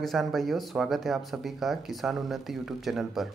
किसान भाइयों, स्वागत है आप सभी का किसान उन्नति यूट्यूब चैनल पर।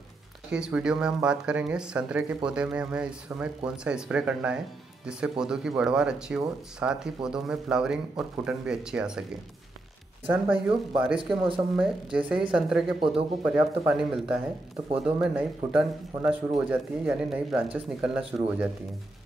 कि इस वीडियो में हम बात करेंगे संतरे के पौधे में हमें इस समय कौन सा स्प्रे करना है, जिससे पौधों की बढ़वार अच्छी हो, साथ ही पौधों में फ्लावरिंग और फुटन भी अच्छी आ सके। किसान भाइयों, बारिश के मौसम में जैसे ही संतरे के पौधों को पर्याप्त पानी मिलता है तो पौधों में नई फुटन होना शुरू हो जाती है, यानी नई ब्रांचेस निकलना शुरू हो जाती हैं।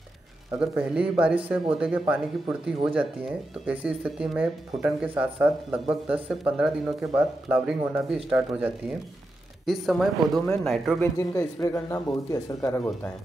अगर पहली ही बारिश से पौधे के पानी की पूर्ति हो जाती है तो ऐसी स्थिति में फुटन के साथ साथ लगभग 10 से 15 दिनों के बाद फ्लावरिंग होना भी स्टार्ट हो जाती है। इस समय पौधों में नाइट्रोबेंजिन का स्प्रे करना बहुत ही असरकारक होता है।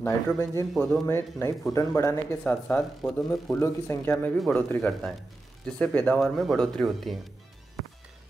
नाइट्रोबेंजिन पौधों में नई फुटन बढ़ाने के साथ साथ पौधों में फूलों की संख्या में भी बढ़ोतरी करता है, जिससे पैदावार में बढ़ोतरी होती है।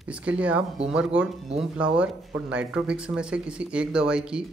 इसके लिए आप बूमर गोल्ड बूम फ्लावर और नाइट्रोफिक्स में से किसी एक दवाई की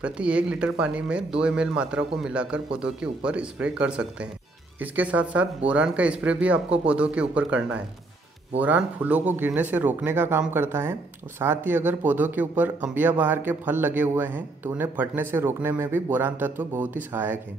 प्रति एक लीटर पानी में दो एमएल मात्रा को मिलाकर पौधों के ऊपर स्प्रे कर सकते हैं। इसके साथ साथ बोरान का स्प्रे भी आपको पौधों के ऊपर करना है। बोरान फूलों को गिरने से रोकने का काम करता है और साथ ही अगर पौधों के ऊपर अंबिया बहार के फल लगे हुए हैं तो उन्हें फटने से रोकने में भी बोरान तत्व बहुत ही सहायक है।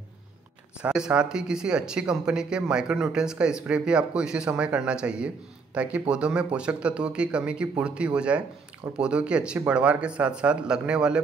साथ साथ ही किसी अच्छी कंपनी के माइक्रोन्यूट्रेंस का स्प्रे भी आपको इसी समय करना चाहिए, ताकि पौधों में पोषक तत्वों की कमी की पूर्ति हो जाए और पौधों की अच्छी बढ़वार के साथ साथ लगने वाले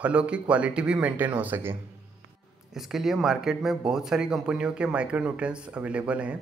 फलों की क्वालिटी भी मेंटेन हो सके। इसके लिए मार्केट में बहुत सारी कंपनियों के माइक्रोन्यूट्रेंस अवेलेबल हैं।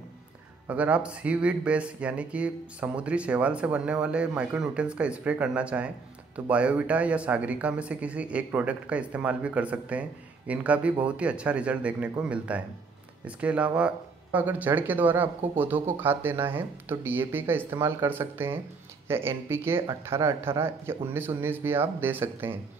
अगर आप सी वीड बेस यानी कि समुद्री शैवाल से बनने वाले माइक्रोन्यूट्रेंस का स्प्रे करना चाहें तो बायोविटा या सागरिका में से किसी एक प्रोडक्ट का इस्तेमाल भी कर सकते हैं। इनका भी बहुत ही अच्छा रिज़ल्ट देखने को मिलता है। इसके अलावा, अगर जड़ के द्वारा आपको पौधों को खाद देना है तो डीएपी का इस्तेमाल कर सकते हैं या एन पी के अट्ठारह अट्ठारह या उन्नीस उन्नीस भी आप दे सकते हैं।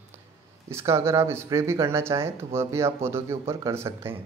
इसका अगर आप स्प्रे भी करना चाहें तो वह भी आप पौधों के ऊपर कर सकते हैं।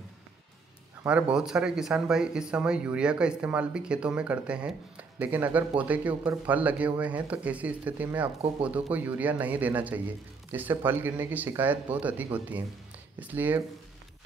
हमारे बहुत सारे किसान भाई इस समय यूरिया का इस्तेमाल भी खेतों में करते हैं, लेकिन अगर पौधे के ऊपर फल लगे हुए हैं तो ऐसी स्थिति में आपको पौधों को यूरिया नहीं देना चाहिए, जिससे फल गिरने की शिकायत बहुत अधिक होती है। इसलिए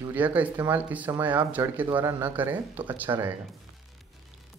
यूरिया का इस्तेमाल इस समय आप जड़ के द्वारा न करें तो अच्छा रहेगा।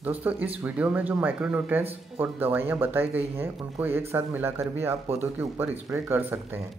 दोस्तों, इस वीडियो में जो माइक्रोन्यूट्रेंट्स और दवाइयाँ बताई गई हैं, उनको एक साथ मिलाकर भी आप पौधों के ऊपर स्प्रे कर सकते हैं।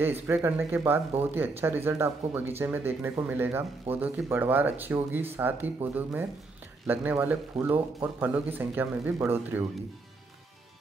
यह स्प्रे करने के बाद बहुत ही अच्छा रिज़ल्ट आपको बगीचे में देखने को मिलेगा। पौधों की बढ़वार अच्छी होगी, साथ ही पौधों में लगने वाले फूलों और फलों की संख्या में भी बढ़ोतरी होगी।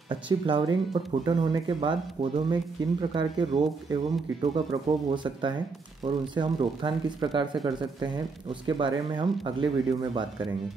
अच्छी फ्लावरिंग और फूटन होने के बाद पौधों में किन प्रकार के रोग एवं कीटों का प्रकोप हो सकता है और उनसे हम रोकथाम किस प्रकार से कर सकते हैं, उसके बारे में हम अगले वीडियो में बात करेंगे।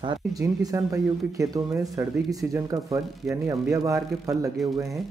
साथ ही जिन किसान भाइयों के खेतों में सर्दी की सीज़न का फल यानी अम्बिया बहार के फल लगे हुए हैं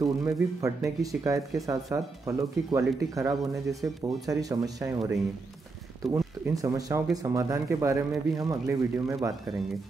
तो उनमें भी फटने की शिकायत के साथ साथ फलों की क्वालिटी ख़राब होने जैसे बहुत सारी समस्याएँ हो रही हैं। तो उन तो इन समस्याओं के समाधान के बारे में भी हम अगले वीडियो में बात करेंगे।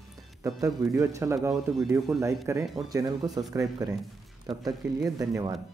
तब तक वीडियो अच्छा लगा हो तो वीडियो को लाइक करें और चैनल को सब्सक्राइब करें। तब तक के लिए धन्यवाद।